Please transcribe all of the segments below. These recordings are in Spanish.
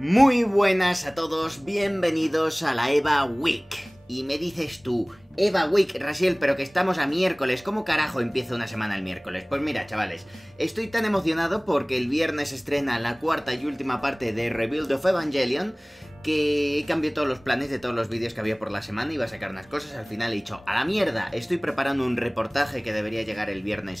Muy buenas a todos, bienvenidos a la EVA Week. Y me dices tú, Eva Week, Rasiel, pero que estamos a miércoles, ¿cómo carajo empieza una semana el miércoles? Pues mira, chavales, estoy tan emocionado porque el viernes estrena la cuarta y última parte de Rebuild of Evangelion que cambió todos los planes de todos los vídeos que había por la semana, iba a sacar unas cosas, al final he dicho, a la mierda, estoy preparando un reportaje que debería llegar el viernes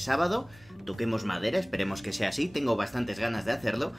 sábado, toquemos madera, esperemos que sea así, tengo bastantes ganas de hacerlo,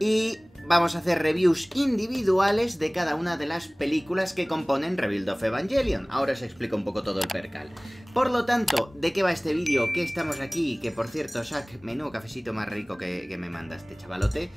y vamos a hacer reviews individuales de cada una de las películas que componen Rebuild of Evangelion, ahora os explico un poco todo el percal. Por lo tanto, ¿de qué va este vídeo? ¿Qué estamos aquí? Que por cierto, Shaq, menú cafecito más rico que, que me manda este chavalote.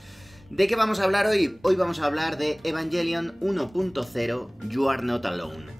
¿De qué vamos a hablar hoy? Hoy vamos a hablar de Evangelion 1.0 You Are Not Alone.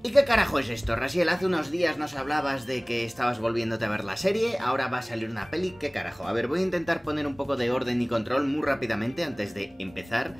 ¿Y qué carajo es esto? Rasiel, hace unos días nos hablabas de que estabas volviéndote a ver la serie, ahora va a salir una peli, ¿qué carajo? A ver, voy a intentar poner un poco de orden y control muy rápidamente antes de empezar,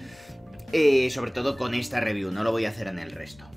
eh, sobre todo con esta review, no lo voy a hacer en el resto.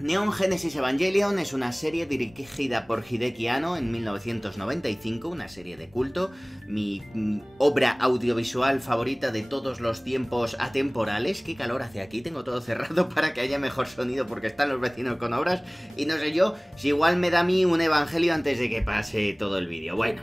Neon Genesis Evangelion es una serie dirigida por Hideki Anno en 1995, una serie de culto, mi mm, obra audiovisual favorita de todos los tiempos atemporales. Qué calor hace aquí, tengo todo cerrado para que haya mejor sonido porque están los vecinos con obras y no sé yo si igual me da a mí un evangelio antes de que pase todo el vídeo. Bueno,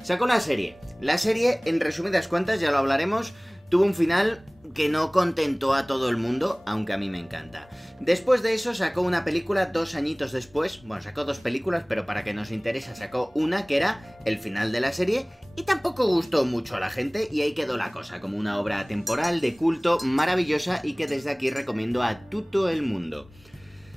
sacó la serie. La serie, en resumidas cuentas, ya lo hablaremos, tuvo un final que no contentó a todo el mundo, aunque a mí me encanta. Después de eso sacó una película dos añitos después, bueno, sacó dos películas, pero para que nos interesa sacó una que era el final de la serie y tampoco gustó mucho a la gente y ahí quedó la cosa, como una obra temporal de culto maravillosa y que desde aquí recomiendo a todo el mundo.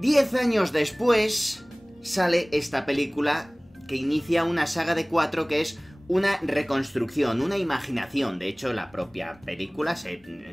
Diez años después sale esta película que inicia una saga de cuatro que es una reconstrucción, una imaginación. De hecho, la propia película,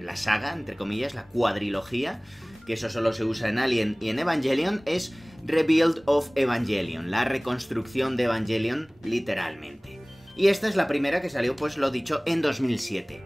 la saga, entre comillas, la cuadrilogía, que eso solo se usa en Alien y en Evangelion, es Rebuild of Evangelion, la reconstrucción de Evangelion literalmente. Y esta es la primera que salió, pues lo dicho, en 2007.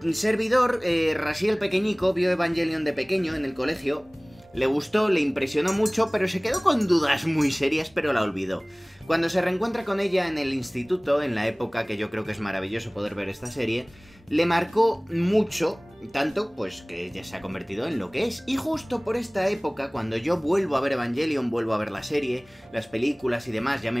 Servidor, eh, Rasiel Pequeñico vio Evangelion de pequeño en el colegio le gustó, le impresionó mucho, pero se quedó con dudas muy serias, pero la olvidó. Cuando se reencuentra con ella en el instituto, en la época que yo creo que es maravilloso poder ver esta serie, le marcó mucho, tanto pues que ella se ha convertido en lo que es. Y justo por esta época, cuando yo vuelvo a ver Evangelion, vuelvo a ver la serie, las películas y demás, ya me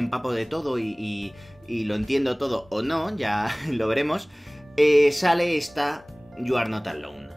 empapo de todo y, lo entiendo todo o no, ya lo veremos, eh, sale esta You Are Not Alone.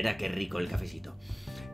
De rico el cafecito.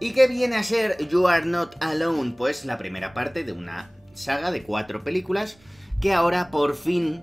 ¿Y qué viene a ser You Are Not Alone? Pues la primera parte de una saga de cuatro películas que ahora por fin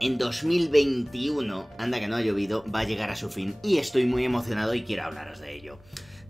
en 2021, anda que no ha llovido, va a llegar a su fin y estoy muy emocionado y quiero hablaros de ello.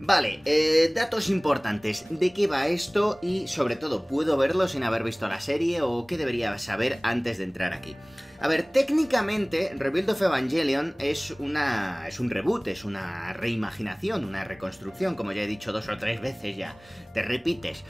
Vale, eh, datos importantes. ¿De qué va esto? Y sobre todo, ¿puedo verlo sin haber visto la serie o qué debería saber antes de entrar aquí? A ver, técnicamente, Rebuild of Evangelion es una. es un reboot, es una reimaginación, una reconstrucción, como ya he dicho dos o tres veces ya. Te repites.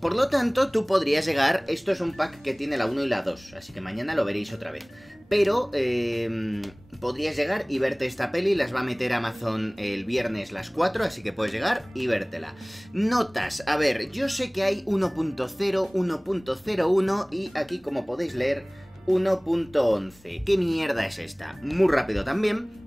Por lo tanto, tú podrías llegar. Esto es un pack que tiene la 1 y la 2, así que mañana lo veréis otra vez. Pero eh, podrías llegar y verte esta peli, las va a meter Amazon el viernes las 4, así que puedes llegar y vértela. Notas, a ver, yo sé que hay 1.0, 1.01 y aquí como podéis leer 1.11. ¿Qué mierda es esta? Muy rápido también.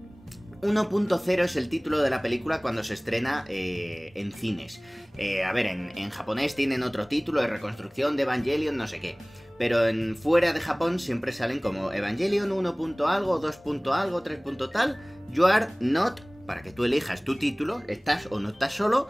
1.0 es el título de la película cuando se estrena eh, en cines. Eh, a ver, en, japonés tienen otro título de reconstrucción de Evangelion, no sé qué. Pero en fuera de Japón siempre salen como Evangelion 1. algo, 2. algo, 3. tal. You are not, para que tú elijas tu título, estás o no estás solo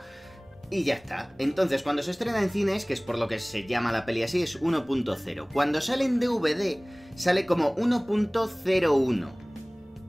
y ya está. Entonces, cuando se estrena en cines, que es por lo que se llama la peli así, es 1.0. Cuando sale en DVD, sale como 1.01.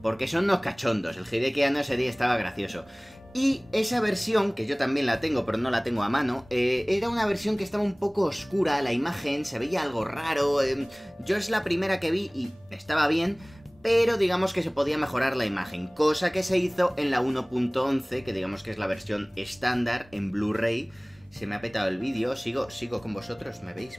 Porque son unos cachondos. El Hideki Anno ese día estaba gracioso. Y esa versión, que yo también la tengo, pero no la tengo a mano, eh, era una versión que estaba un poco oscura, la imagen, se veía algo raro. Eh, yo es la primera que vi y estaba bien, pero digamos que se podía mejorar la imagen, cosa que se hizo en la 1.11, que digamos que es la versión estándar en Blu-ray. Se me ha petado el vídeo, sigo, sigo con vosotros, ¿me veis?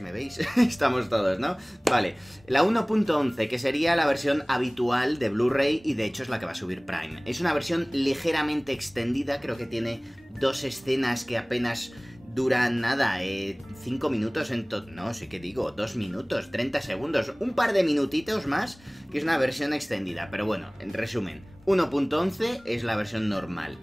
¿Me veis? Estamos todos, ¿no? Vale, la 1.11, que sería la versión habitual de Blu-ray y de hecho es la que va a subir Prime. Es una versión ligeramente extendida, creo que tiene dos escenas que apenas duran nada, 5 eh, minutos en todo. No, sí que digo, 2 minutos, 30 segundos, un par de minutitos más, que es una versión extendida. Pero bueno, en resumen, 1.11 es la versión normal.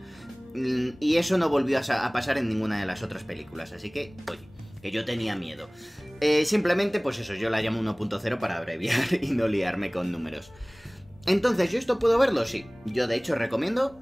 Mm, y eso no volvió a, pasar en ninguna de las otras películas, así que, oye, que yo tenía miedo. Eh, simplemente, pues eso, yo la llamo 1.0 para abreviar y no liarme con números. Entonces, ¿yo esto puedo verlo? Sí. Yo de hecho recomiendo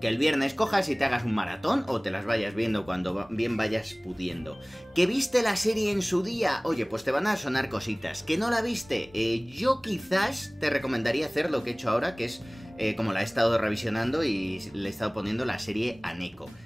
que el viernes cojas y te hagas un maratón o te las vayas viendo cuando bien vayas pudiendo. ¿Que viste la serie en su día? Oye, pues te van a sonar cositas. ¿Que no la viste? Eh, yo quizás te recomendaría hacer lo que he hecho ahora, que es eh, como la he estado revisionando y le he estado poniendo la serie a.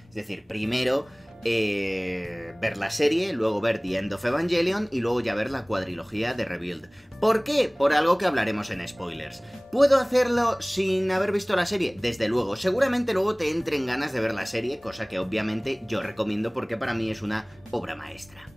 Es decir, primero eh, ver la serie, luego ver The End of Evangelion y luego ya ver la cuadrilogía de Rebuild. ¿Por qué? Por algo que hablaremos en spoilers. ¿Puedo hacerlo sin haber visto la serie? Desde luego, seguramente luego te entren ganas de ver la serie, cosa que obviamente yo recomiendo porque para mí es una obra maestra.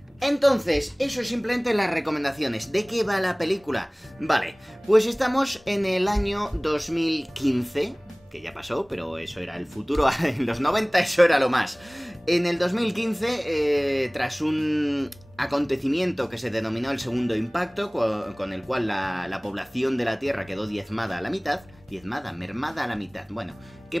Entonces, eso es simplemente las recomendaciones. ¿De qué va la película? Vale, pues estamos en el año 2015, que ya pasó, pero eso era el futuro, en los 90 eso era lo más. En el 2015, eh, tras un acontecimiento que se denominó el segundo impacto, con, el cual la, población de la Tierra quedó diezmada a la mitad, diezmada, mermada a la mitad, bueno, que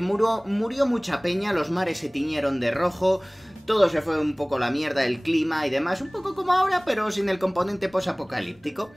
murió, murió mucha peña, los mares se tiñeron de rojo, todo se fue un poco la mierda, el clima y demás, un poco como ahora, pero sin el componente posapocalíptico.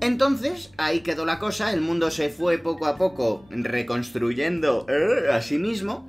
Entonces, ahí quedó la cosa, el mundo se fue poco a poco reconstruyendo eh, a sí mismo,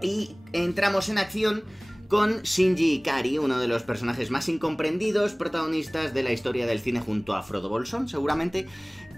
y entramos en acción con Shinji Ikari, uno de los personajes más incomprendidos, protagonistas de la historia del cine junto a Frodo Bolson, seguramente,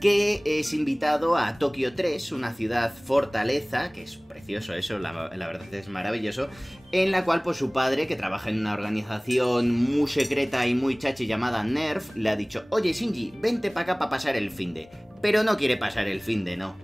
que es invitado a Tokio 3, una ciudad fortaleza, que es precioso eso, la, verdad es maravilloso, en la cual pues su padre, que trabaja en una organización muy secreta y muy chachi llamada NERF, le ha dicho, oye Shinji, vente para acá para pasar el fin de... Pero no quiere pasar el fin de, no.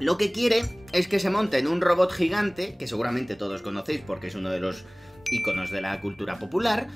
Lo que quiere es que se monte en un robot gigante, que seguramente todos conocéis porque es uno de los iconos de la cultura popular,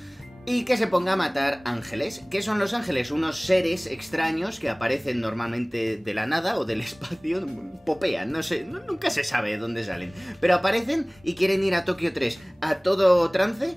y que se ponga a matar ángeles. ¿Qué son los ángeles? Unos seres extraños que aparecen normalmente de la nada o del espacio, popean, no sé, nunca se sabe dónde salen, pero aparecen y quieren ir a Tokio 3 a todo trance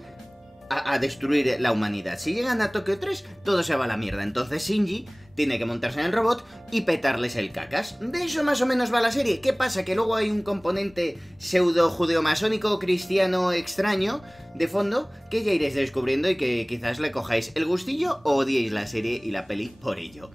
a, a destruir la humanidad. Si llegan a Tokio 3, todo se va a la mierda. Entonces Shinji tiene que montarse en el robot y petarles el cacas. De eso más o menos va la serie. ¿Qué pasa? Que luego hay un componente pseudo judeo-masónico cristiano extraño de fondo que ya iréis descubriendo y que quizás le cojáis el gustillo o odiéis la serie y la peli por ello.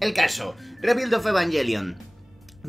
El caso, Rebuild of Evangelion.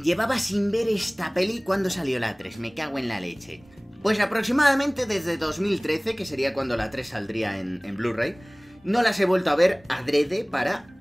Llevaba sin ver esta peli cuando salió la 3, me cago en la leche. Pues aproximadamente desde 2013, que sería cuando la 3 saldría en, en Blu-ray, no las he vuelto a ver adrede para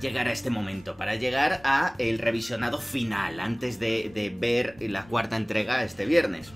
llegar a este momento, para llegar a el revisionado final, antes de, ver la cuarta entrega este viernes.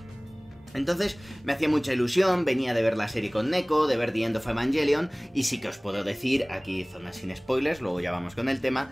Entonces me hacía mucha ilusión, venía de ver la serie con Neko, de ver The End of Evangelion, y sí que os puedo decir, aquí zona sin spoilers, luego ya vamos con el tema,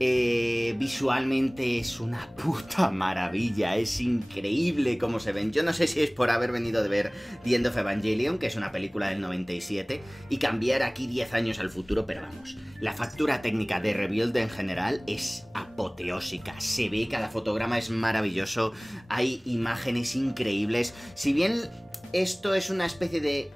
eh, visualmente es una puta maravilla, es increíble cómo se ven. Yo no sé si es por haber venido de ver The End of Evangelion, que es una película del 97, y cambiar aquí 10 años al futuro, pero vamos, la factura técnica de Rebuild en general es apoteósica, se ve, cada fotograma es maravilloso, hay imágenes increíbles, si bien esto es una especie de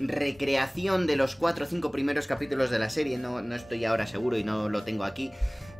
recreación de los 4 o 5 primeros capítulos de la serie, no, no estoy ahora seguro y no lo tengo aquí,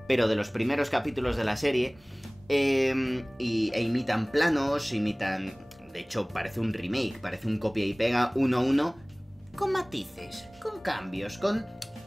pero de los primeros capítulos de la serie, em, y, e imitan planos, imitan... De hecho, parece un remake, parece un copia y pega uno a uno, con matices, con cambios, con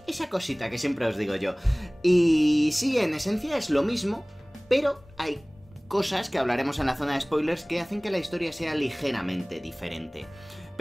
esa cosita que siempre os digo yo. Y sí, en esencia es lo mismo, pero hay cosas que hablaremos en la zona de spoilers que hacen que la historia sea ligeramente diferente.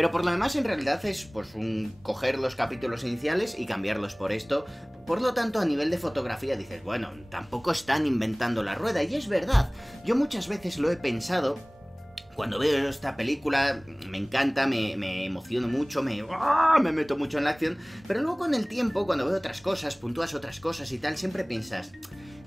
Pero por lo demás, en realidad es pues un coger los capítulos iniciales y cambiarlos por esto. Por lo tanto, a nivel de fotografía dices, bueno, tampoco están inventando la rueda. Y es verdad. Yo muchas veces lo he pensado. Cuando veo esta película, me encanta, me, emociono mucho, me, ¡ah! me meto mucho en la acción. Pero luego con el tiempo, cuando veo otras cosas, puntúas otras cosas y tal, siempre piensas,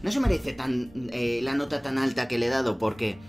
no se merece tan eh, la nota tan alta que le he dado porque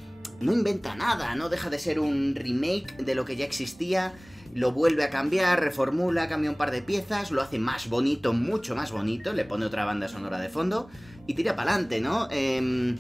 no inventa nada, no deja de ser un remake de lo que ya existía, lo vuelve a cambiar, reformula, cambia un par de piezas, lo hace más bonito, mucho más bonito, le pone otra banda sonora de fondo y tira para adelante, ¿no? Em,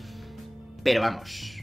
pero vamos,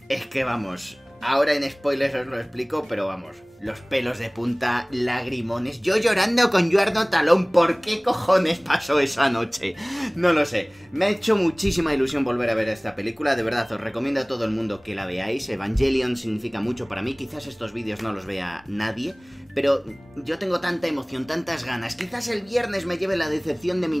es que vamos, ahora en spoilers os lo explico, pero vamos, los pelos de punta, lagrimones, yo llorando con Yuarno Talón, ¿por qué cojones pasó esa noche? No lo sé, me ha hecho muchísima ilusión volver a ver esta película, de verdad os recomiendo a todo el mundo que la veáis, Evangelion significa mucho para mí, quizás estos vídeos no los vea nadie, pero yo tengo tanta emoción, tantas ganas, quizás el viernes me lleve la decepción de mi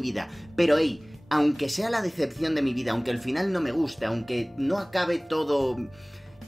vida, pero hey, aunque sea la decepción de mi vida, aunque el final no me guste, aunque no acabe todo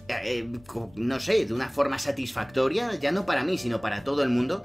eh, no sé, de una forma satisfactoria, ya no para mí, sino para todo el mundo,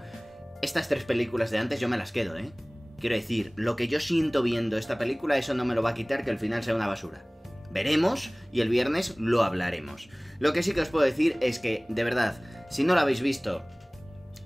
estas tres películas de antes yo me las quedo, ¿eh? Quiero decir, lo que yo siento viendo esta película, eso no me lo va a quitar que el final sea una basura. Veremos y el viernes lo hablaremos. Lo que sí que os puedo decir es que, de verdad, si no lo habéis visto,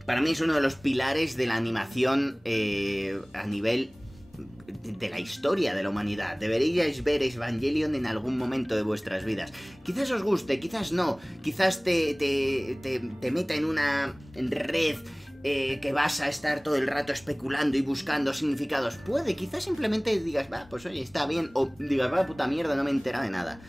para mí es uno de los pilares de la animación eh, a nivel de la historia de la humanidad. Deberíais ver Evangelion en algún momento de vuestras vidas. Quizás os guste, quizás no. Quizás te, te, te, meta en una red eh, que vas a estar todo el rato especulando y buscando significados. Puede, quizás simplemente digas, va, pues oye, está bien. O digas, va, puta mierda, no me entera de nada.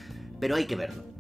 Pero hay que verlo.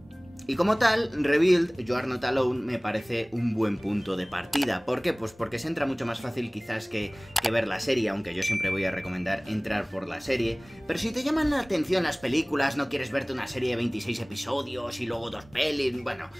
Y como tal, Rebuild, You Are Not Alone, me parece un buen punto de partida. ¿Por qué? Pues porque se entra mucho más fácil quizás que, ver la serie, aunque yo siempre voy a recomendar entrar por la serie. Pero si te llaman la atención las películas, no quieres verte una serie de 26 episodios y luego dos pelis, bueno...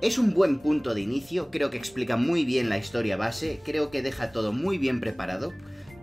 Es un buen punto de inicio, creo que explica muy bien la historia base, creo que deja todo muy bien preparado,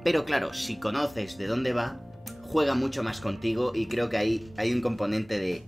pero claro, si conoces de dónde va, juega mucho más contigo y creo que ahí hay un componente de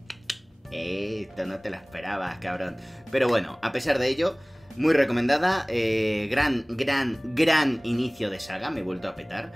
esto no te la esperabas, cabrón. Pero bueno, a pesar de ello, muy recomendada. Eh, gran, gran, gran inicio de saga. Me he vuelto a petar.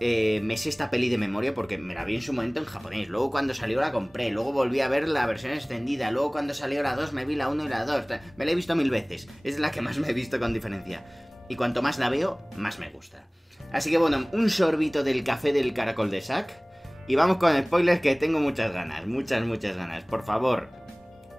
Eh, me sé esta peli de memoria porque me la vi en su momento en japonés. Luego cuando salió la compré. Luego volví a ver la versión extendida. Luego cuando salió la 2 me vi la 1 y la 2. Me la he visto mil veces. Es la que más me he visto con diferencia. Y cuanto más la veo, más me gusta. Así que bueno, un sorbito del café del caracol de Sack. Y vamos con spoilers que tengo muchas ganas, muchas, muchas ganas. Por favor,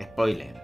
spoiler.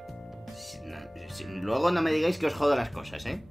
luego no me digáis que os jodo las cosas, ¿eh?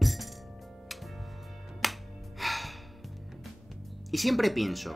Y siempre pienso,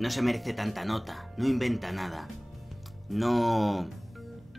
no se merece tanta nota, no inventa nada, no,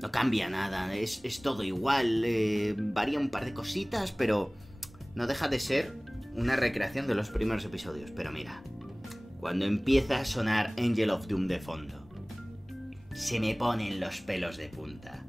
no cambia nada, es, todo igual, eh, varía un par de cositas, pero no deja de ser una recreación de los primeros episodios, pero mira, cuando empieza a sonar Angel of Doom de fondo, se me ponen los pelos de punta.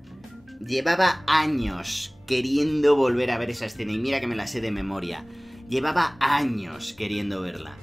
Llevaba años queriendo volver a ver esa escena y mira que me la sé de memoria. Llevaba años queriendo verla.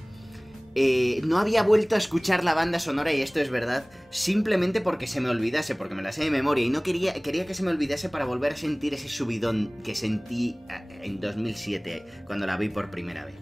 Eh, no había vuelto a escuchar la banda sonora, y esto es verdad, simplemente porque se me olvidase, porque me la sé de memoria, y no quería, quería que se me olvidase para volver a sentir ese subidón que sentí eh, en 2007, cuando la vi por primera vez.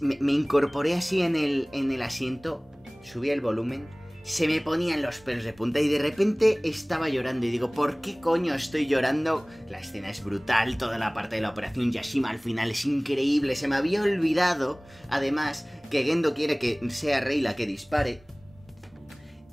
Me, incorporé así en el, en el asiento, subí el volumen, se me ponían los pelos de punta y de repente estaba llorando y digo, ¿por qué coño estoy llorando? La escena es brutal, toda la parte de la operación Yashima al final es increíble, se me había olvidado, además, que Gendo quiere que sea Rey la que dispare.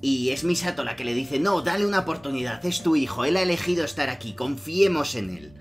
Y es Misato la que le dice, no, dale una oportunidad, es tu hijo, él ha elegido estar aquí, confiemos en él.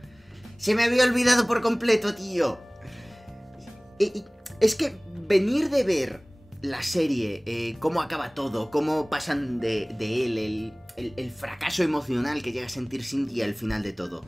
Se me había olvidado por completo, tío. es que venir de ver la serie, eh, cómo acaba todo, cómo pasan de, él, el, fracaso emocional que llega a sentir Cindy al final de todo.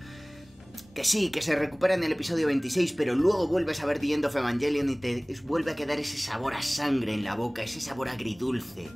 Que sí, que se recupera en el episodio 26, pero luego vuelves a ver The End of Evangelion y te vuelve a quedar ese sabor a sangre en la boca, ese sabor agridulce.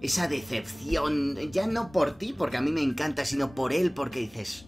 Esa decepción, ya no por ti, porque a mí me encanta, sino por él, porque dices...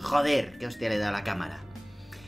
Joder, qué hostia le da la cámara.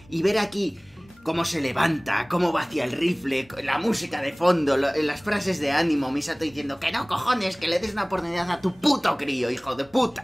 Y ver aquí cómo se levanta, cómo va hacia el rifle, la música de fondo, las frases de ánimo, Misato diciendo que no cojones, que le des una oportunidad a tu puto crío, hijo de puta.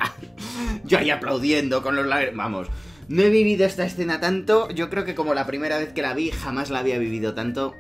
Yo ahí aplaudiendo con los lágrimas. Vamos, no he vivido esta escena tanto, yo creo que como la primera vez que la vi jamás la había vivido tanto.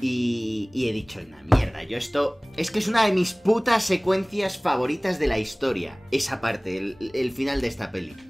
Y, he dicho, una mierda, yo esto... Es que es una de mis putas secuencias favoritas de la historia, esa parte, el final de esta peli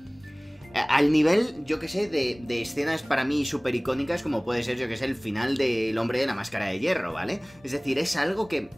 al nivel, yo que sé, de, escenas para mí súper icónicas como puede ser, yo que sé, el final del hombre de la máscara de hierro, ¿vale? Es decir, es algo que,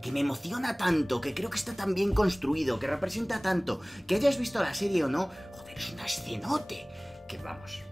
que me emociona tanto, que creo que está tan bien construido, que representa tanto, que hayas visto la serie o no, joder, es una escenote, que vamos,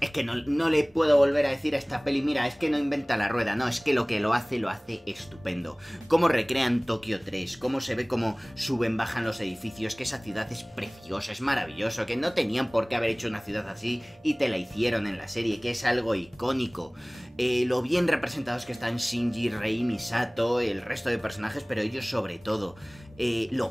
es que no, no, le puedo volver a decir a esta peli, mira, es que no inventa la rueda, no, es que lo que lo hace, lo hace estupendo. Cómo recrean Tokio 3, cómo se ve cómo suben, bajan los edificios, que esa ciudad es preciosa, es maravilloso, que no tenían por qué haber hecho una ciudad así y te la hicieron en la serie, que es algo icónico. Eh, lo bien representados que están Shinji, Rei, Misato, el resto de personajes, pero ellos sobre todo. Eh, lo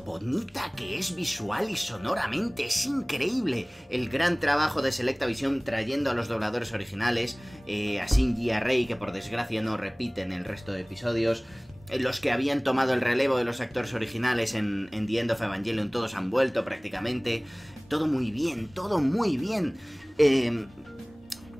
bonita que es visual y sonoramente, es increíble. El gran trabajo de Selecta Visión trayendo a los dobladores originales, eh, a Shinji y a Rei, que por desgracia no repiten el resto de episodios. Eh, los que habían tomado el relevo de los actores originales en, The End of Evangelion, todos han vuelto prácticamente. Todo muy bien, todo muy bien.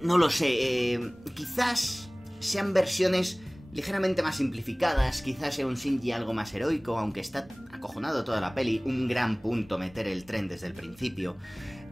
no lo sé, quizás sean versiones ligeramente más simplificadas, quizás sea un Shinji algo más heroico, aunque está acojonado toda la peli, un gran punto meter el tren desde el principio.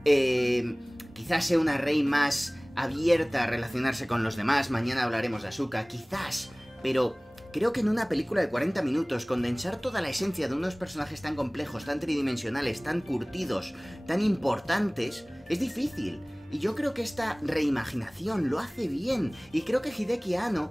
Eh, quizás sea una Rey más abierta a relacionarse con los demás, mañana hablaremos de Asuka, quizás, pero creo que en una película de 40 minutos condensar toda la esencia de unos personajes tan complejos, tan tridimensionales, tan curtidos, tan importantes, es difícil. Y yo creo que esta reimaginación lo hace bien, y creo que Hideki Anno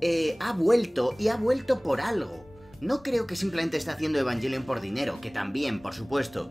eh, ha vuelto, y ha vuelto por algo. No creo que simplemente esté haciendo Evangelion por dinero, que también, por supuesto.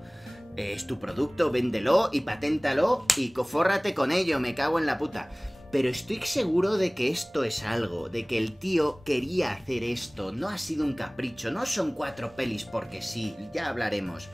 Es tu producto, véndelo y paténtalo y cofórrate con ello, me cago en la puta. Pero estoy seguro de que esto es algo, de que el tío quería hacer esto, no ha sido un capricho, no son cuatro pelis porque sí, ya hablaremos.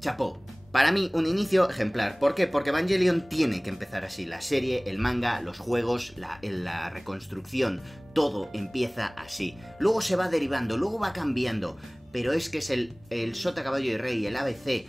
Chapó, para mí, un inicio ejemplar. ¿Por qué? Porque Evangelion tiene que empezar así. La serie, el manga, los juegos, la, la reconstrucción, todo empieza así. Luego se va derivando, luego va cambiando. Pero es que es el, el Sota Caballo y Rey, el ABC.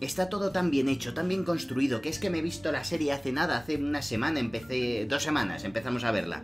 Está todo tan bien hecho, tan bien construido, que es que me he visto la serie hace nada, hace una semana, empecé. dos semanas, empezamos a verla.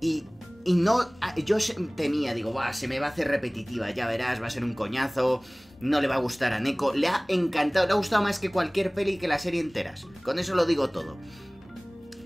Y y no, ah, yo temía, digo, va, se me va a hacer repetitiva, ya verás, va a ser un coñazo, no le va a gustar a Neko. Le ha encantado, le ha gustado más que cualquier peli que la serie enteras. Con eso lo digo todo.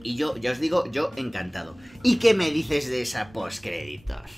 Y yo, ya os digo, yo encantado. ¿Y qué me dices de esa postcréditos?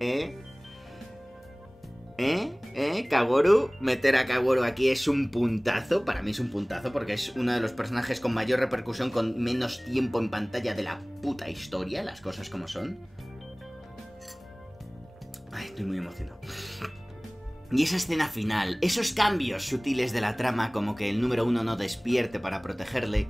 ¿Eh? ¿Eh? ¿Eh? Kaworu, meter a Kaworu aquí es un puntazo, para mí es un puntazo porque es uno de los personajes con mayor repercusión, con menos tiempo en pantalla de la puta historia, las cosas como son. Ay, estoy muy emocionado. Y esa escena final, esos cambios sutiles de la trama, como que el número uno no despierte para protegerle,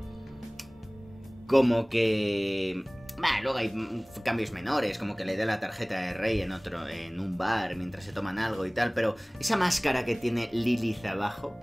como que... Luego hay cambios menores, como que le dé la tarjeta de rey en otro, en un bar mientras se toman algo y tal, pero esa máscara que tiene Lilith abajo,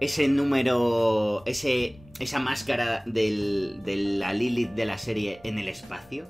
ese número, ese, esa máscara de la Lilith de la serie en el espacio,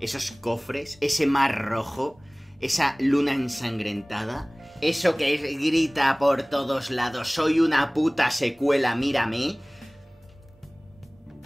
esos cofres, ese mar rojo, esa luna ensangrentada, eso que grita por todos lados, soy una puta secuela, mírame.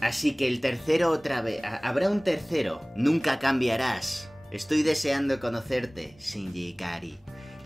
Así que el tercero otra vez, habrá un tercero, nunca cambiarás. Estoy deseando conocerte, Shinji Ikari.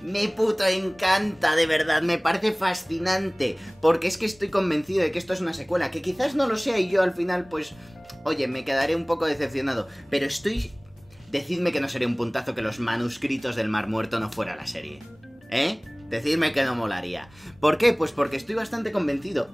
Me puto encanta, de verdad, me parece fascinante, porque es que estoy convencido de que esto es una secuela, que quizás no lo sea y yo al final, pues, oye, me quedaré un poco decepcionado, pero estoy Decidme que no sería un puntazo que los manuscritos del Mar Muerto no fuera la serie. ¿Eh? Decidme que no molaría. ¿Por qué? Pues porque estoy bastante convencido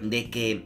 de que...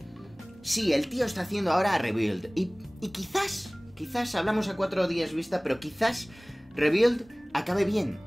Sí, el tío está haciendo ahora Rebuild. Y, quizás, quizás, hablamos a cuatro días vista, pero quizás Rebuild acabe bien.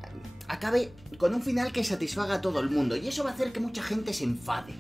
Acabe con un final que satisfaga a todo el mundo. Y eso va a hacer que mucha gente se enfade.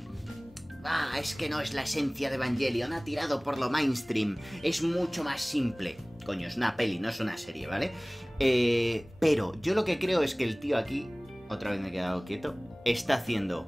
Ah, es que no es la esencia de Evangelion, ha tirado por lo mainstream, es mucho más simple. Coño, es una peli, no es una serie, ¿vale? Eh, pero yo lo que creo es que el tío aquí, otra vez me he quedado quieto, está haciendo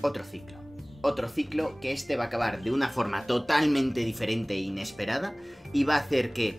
otro ciclo. Otro ciclo que este va a acabar de una forma totalmente diferente e inesperada y va a hacer que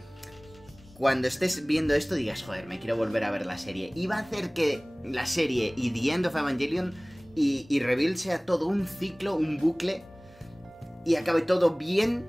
cuando estés viendo esto digas, joder, me quiero volver a ver la serie. Y va a hacer que la serie y The End of Evangelion y, y Reveal sea todo un ciclo, un bucle y acabe todo bien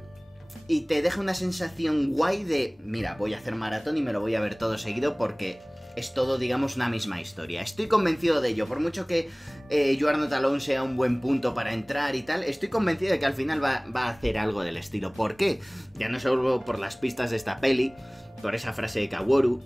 y te deja una sensación guay de, mira, voy a hacer maratón y me lo voy a ver todo seguido porque es todo, digamos, una misma historia. Estoy convencido de ello, por mucho que eh, Not Alone sea un buen punto para entrar y tal, estoy convencido de que al final va, va, a hacer algo del estilo. ¿Por qué? Ya no solo por las pistas de esta peli, por esa frase de Kaworu,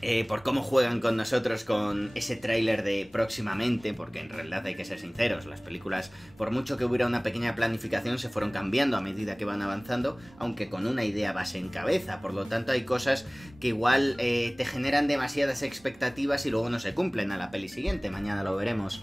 eh, por cómo juegan con nosotros con ese tráiler de próximamente, porque en realidad hay que ser sinceros, las películas, por mucho que hubiera una pequeña planificación, se fueron cambiando a medida que van avanzando, aunque con una idea base en cabeza, por lo tanto hay cosas que igual eh, te generan demasiadas expectativas y luego no se cumplen a la peli siguiente, mañana lo veremos.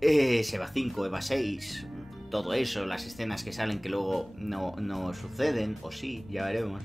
Eh, se va 5, Eva 6, todo eso, las escenas que salen que luego no, no suceden, o sí, ya veremos.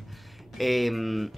Eh,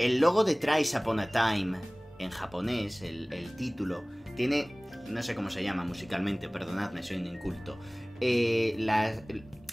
el logo de Trice Upon a Time, en japonés, el, título, tiene. No sé cómo se llama musicalmente, perdonadme, soy un inculto. Eh,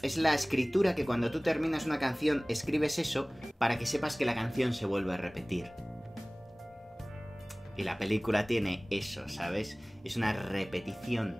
es la escritura que cuando tú terminas una canción escribes eso para que sepas que la canción se vuelve a repetir. Y la película tiene eso, ¿sabes? Es una repetición.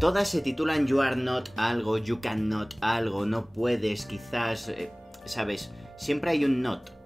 Todas se titulan You are not algo, you cannot algo, no puedes, quizás, eh, ¿sabes? Siempre hay un not.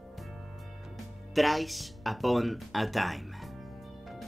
Thrice Upon a Time.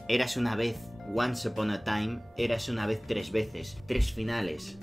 Eras una vez, Once Upon a Time, eras una vez tres veces, tres finales.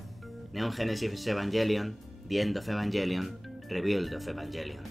Neon Genesis Evangelion, The End of Evangelion, Rebuild of Evangelion.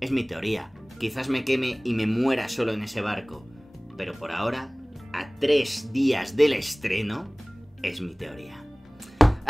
Es mi teoría. Quizás me queme y me muera solo en ese barco. Pero por ahora, a tres días del estreno, es mi teoría.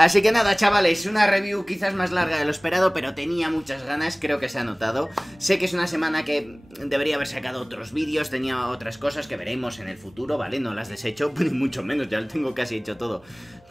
Así que nada, chavales, una review quizás más larga de lo esperado, pero tenía muchas ganas, creo que se ha notado. Sé que es una semana que debería haber sacado otros vídeos, tenía otras cosas que veremos en el futuro, ¿vale? No las desecho, ni mucho menos, ya lo tengo casi hecho todo.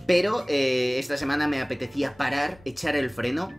Pero eh, esta semana me apetecía parar, echar el freno,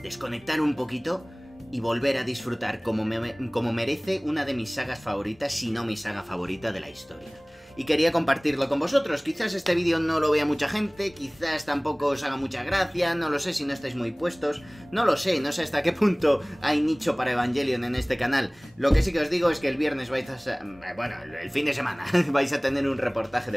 desconectar un poquito y volver a disfrutar como, como merece una de mis sagas favoritas, si no mi saga favorita de la historia y quería compartirlo con vosotros. Quizás este vídeo no lo vea mucha gente, quizás tampoco os haga mucha gracia, no lo sé si no estáis muy puestos, no lo sé, no sé hasta qué punto hay nicho para Evangelion en este canal. Lo que sí que os digo es que el viernes vais a... Bueno, el fin de semana vais a tener un reportaje de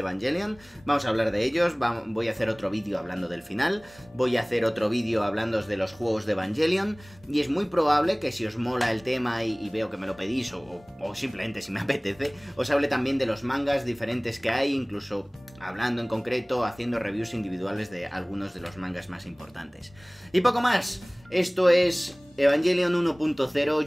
Evangelion, vamos a hablar de ellos, voy a hacer otro vídeo hablando del final, voy a hacer otro vídeo hablando de los juegos de Evangelion, y es muy probable que si os mola el tema y, veo que me lo pedís, o simplemente si me apetece, os hable también de los mangas diferentes que hay, incluso hablando en concreto, haciendo reviews individuales de algunos de los mangas más importantes. Y poco más, esto es Evangelion 1.0,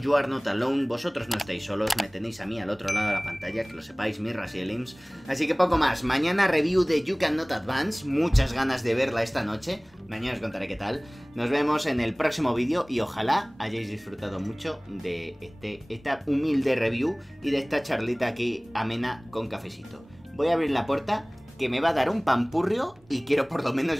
You Are Not Alone, vosotros no estáis solos, me tenéis a mí al otro lado de la pantalla, que lo sepáis, Mirras y Elims. Así que poco más, mañana review de You Cannot Advance, muchas ganas de verla esta noche, mañana os contaré qué tal. Nos vemos en el próximo vídeo y ojalá hayáis disfrutado mucho de este, esta humilde review y de esta charlita aquí amena con cafecito. Voy a abrir la puerta que me va a dar un pampurrio y quiero por lo menos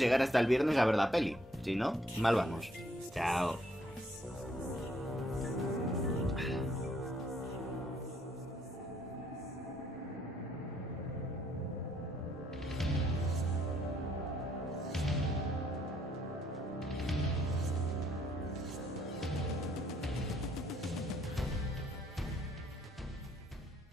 llegar hasta el viernes a ver la peli. Si no, mal vamos. Chao.